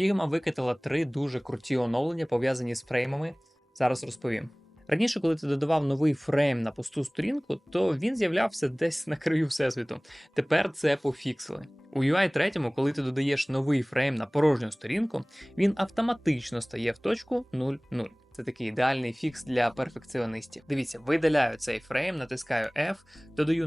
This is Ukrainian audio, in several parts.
Figma викатила три дуже круті оновлення, пов'язані з фреймами. Зараз розповім. Раніше, коли ти додавав новий фрейм на пусту сторінку, то він з'являвся десь на краю всесвіту. Тепер це пофіксили. У UI 3, коли ти додаєш новий фрейм на порожню сторінку, він автоматично стає в точку 0,0. Це такий ідеальний фікс для перфекціоністів. Дивіться, видаляю цей фрейм, натискаю F, додаю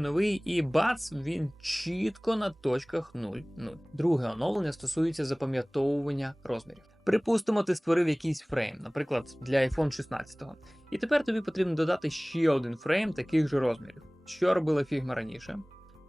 новий, і бац, він чітко на точках 0,0. Друге оновлення стосується запам'ятовування розмірів. Припустимо, ти створив якийсь фрейм, наприклад, для iPhone 16. І тепер тобі потрібно додати ще один фрейм таких же розмірів. Що робила Figma раніше?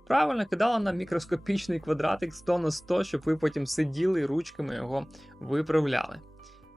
Правильно кидала на мікроскопічний квадратик 100 на 100, щоб ви потім сиділи і ручками його виправляли.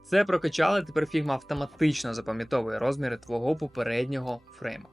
Це прокачали, тепер Figma автоматично запам'ятовує розміри твого попереднього фрейму.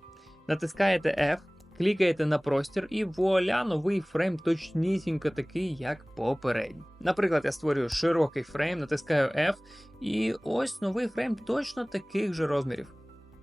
Натискаєте F, клікаєте на простір, і вуаля, новий фрейм точнісінько такий, як попередній. Наприклад, я створюю широкий фрейм, натискаю F, і ось новий фрейм точно таких же розмірів.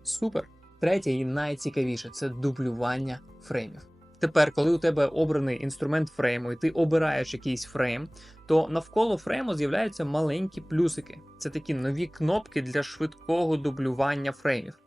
Супер! Третє і найцікавіше це дублювання фреймів. Тепер, коли у тебе обраний інструмент фрейму, і ти обираєш якийсь фрейм, то навколо фрейму з'являються маленькі плюсики. Це такі нові кнопки для швидкого дублювання фреймів.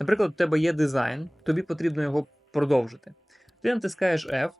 Наприклад, у тебе є дизайн, тобі потрібно його продовжити. Ти натискаєш F,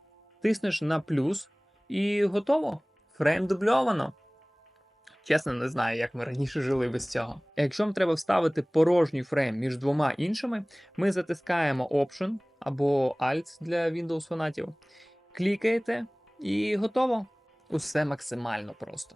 тиснеш на плюс і готово. Фрейм дубльовано. Чесно, не знаю, як ми раніше жили без цього. Якщо вам треба вставити порожній фрейм між двома іншими, ми затискаємо Option або Alt для Windows фанатів, клікаєте і готово. Усе максимально просто.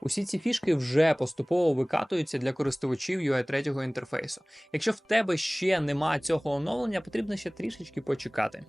Усі ці фішки вже поступово викатуються для користувачів UI 3 інтерфейсу. Якщо в тебе ще нема цього оновлення, потрібно ще трішечки почекати.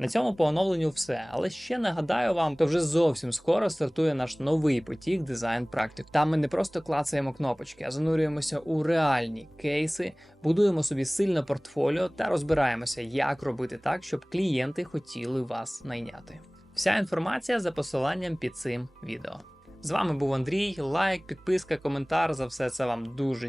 На цьому по оновленню все, але ще нагадаю вам, то вже зовсім скоро стартує наш новий потік дизайн практик. Там ми не просто клацаємо кнопочки, а занурюємося у реальні кейси, будуємо собі сильне портфоліо та розбираємося, як робити так, щоб клієнти хотіли вас найняти. Вся інформація за посиланням під цим відео. З вами був Андрій. Лайк, підписка, коментар. За все це вам дуже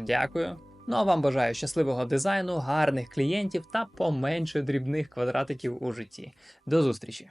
дякую. Ну а вам бажаю щасливого дизайну, гарних клієнтів та поменше дрібних квадратиків у житті. До зустрічі!